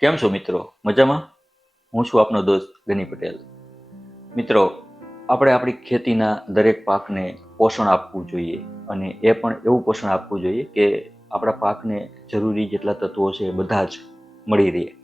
કેમ છો મિત્રો? મજામાં? હું છું આપનો દોસ્ત ગની પટેલ. મિત્રો, આપણે આપણી ખેતીના દરેક પાકને પોષણ આપવું જોઈએ અને એ પણ એવું પોષણ આપવું જોઈએ કે આપણા પાકને જરૂરી જેટલા તત્વો છે બધા જ મળી રહે.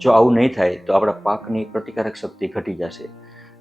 જો આવું નહીં થાય તો આપણા પાકની પ્રતિકારક શક્તિ ઘટી જશે.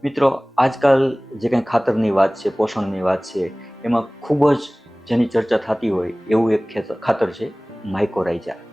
મિત્રો, આજકાલ જે કંઈ ખાતરની વાત છે, પોષણની વાત છે, એમાં ખૂબ જ જેની ચર્ચા થતી હોય એવું એક ખાતર છે માઇકોરાઇઝા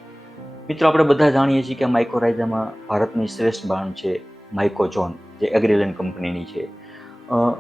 મિત્રો, આપણે બધા જાણીએ છીએ કે માઇક્રોરાઇઝામાં ભારતની શ્રેષ્ઠ બ્રાન્ડ છે માઇકોજોન જે એગ્રીલેન્ડ કંપનીની છે.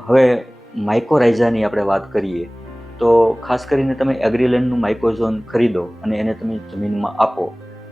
હવે માઇકોરાઇઝાની આપણે વાત કરીએ, તો ખાસ કરીને તમે એગ્રીલેન્ડનું માઇકોઝોન ખરીદો અને એને તમે જમીનમાં આપો,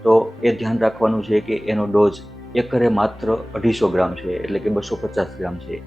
તો એ ધ્યાન રાખવાનું છે કે એનો ડોઝ એકરે માત્ર અઢીસો ગ્રામ છે, એટલે કે બસો પચાસ ગ્રામ છે.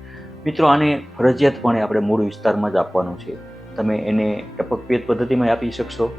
મિત્રો, આને ફરજિયાતપણે આપણે મૂળ વિસ્તારમાં જ આપવાનું છે. તમે એને ટપક પિયત પદ્ધતિમાં આપી શકશો,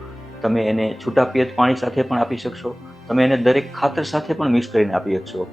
તમે એને છૂટા પિયત પાણી સાથે પણ આપી શકશો તમે એને દરેક ખાતર સાથે પણ મિક્સ કરીને આપી શકશો.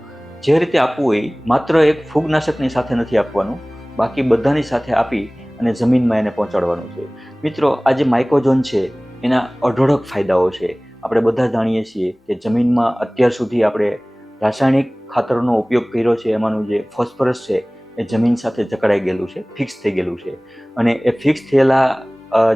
જે રીતે આપવું હોય, માત્ર એક ફૂગનાશકની સાથે નથી આપવાનું, બાકી બધાની સાથે આપી અને જમીનમાં એને પહોંચાડવાનું છે. મિત્રો, આ જે માઇકોઝોન છે, એના અઢળક ફાયદાઓ છે. આપણે બધા જાણીએ છીએ કે જમીનમાં અત્યાર સુધી આપણે રાસાયણિક ખાતરનો ઉપયોગ કર્યો છે, એમાંનું જે ફોસ્ફરસ છે, એ જમીન સાથે જકડાઈ ગયેલું છે ફિક્સ થઈ ગયેલું છે. અને એ ફિક્સ થયેલા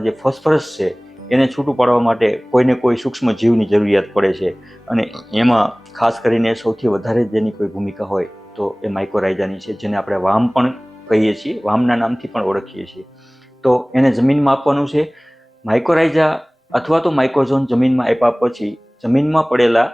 જે ફોસ્ફરસ છે એને છૂટું પાડવા માટે કોઈને કોઈ સૂક્ષ્મ જીવની જરૂરિયાત પડે છે. અને એમાં ખાસ કરીને સૌથી વધારે જેની કોઈ ભૂમિકા હોય તો એ માઇકોરાઇઝાની છે, જેને આપણે વામ પણ કહીએ છીએ, વામના નામથી પણ ઓળખીએ છીએ. તો એને જમીનમાં આપવાનું છે. માઇકોરાઇઝા અથવા તો માઇકોઝોન જમીનમાં આપ્યા પછી જમીનમાં પડેલા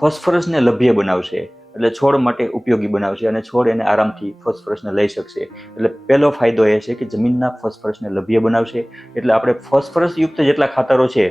ફોસ્ફરસને લભ્ય બનાવશે. એટલે છોડ માટે ઉપયોગી બનાવશે અને છોડ એને આરામથી ફોસ્ફરસને લઈ શકશે. એટલે પહેલો ફાયદો એ છે કે જમીનના ફોસ્ફરસને લભ્ય બનાવશે. એટલે આપણે ફોસ્ફરસ યુક્ત જેટલા ખાતરો છે,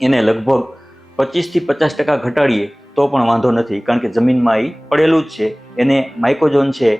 એને લગભગ પચીસથી પચાસ ટકા ઘટાડીએ તો પણ વાંધો નથી. કારણ કે જમીનમાં એ પડેલું જ છે. એને માઇકોઝોન છે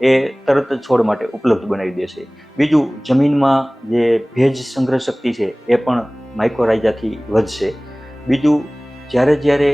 એ તરત જ છોડ માટે ઉપલબ્ધ બનાવી દેશે. બીજું, જમીનમાં જે ભેજ સંગ્રહ શક્તિ છે એ પણ માઇકોરાઇઝાથી વધશે. બીજું, જ્યારે જ્યારે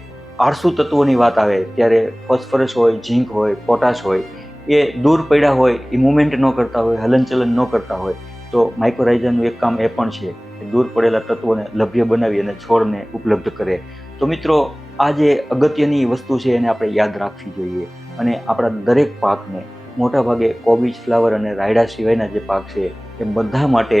આળસુ તત્વોની વાત આવે, ત્યારે ફોસ્ફરસ હોય, ઝીંક હોય, પોટાશ હોય, એ દૂર પડ્યા હોય, એ મુવમેન્ટ ન કરતા હોય, હલનચલન ન કરતા હોય, તો માઇક્રોરાઇઝાનું એક કામ એ પણ છે કે દૂર પડેલા તત્વોને લભ્ય બનાવી અને છોડને ઉપલબ્ધ કરે. તો મિત્રો, આ જે અગત્યની વસ્તુ છે એને આપણે યાદ રાખવી જોઈએ અને આપણા દરેક પાકને મોટા ભાગે કોબીજ, ફ્લાવર અને રાયડા સિવાયના જે પાક છે એ બધા માટે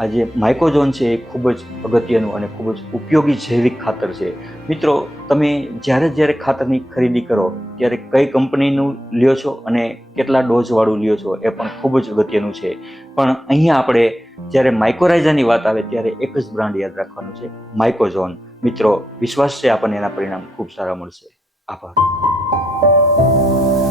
આ જે માઇકોઝોન છે એ ખૂબ જ અગત્યનું અને ખૂબ જ ઉપયોગી જૈવિક ખાતર છે. મિત્રો, તમે જ્યારે જ્યારે ખાતરની ખરીદી કરો, ત્યારે કઈ કંપનીનું લ્યો છો અને કેટલા ડોઝવાળું લ્યો છો એ પણ ખૂબ જ અગત્યનું છે. પણ અહીંયા આપણે જ્યારે માઇકોરાઇઝાની વાત આવે ત્યારે એક જ બ્રાન્ડ યાદ રાખવાનું છે માઇકોઝોન મિત્રો, વિશ્વાસ છે આપણને એના પરિણામ ખૂબ સારા મળશે. આભાર.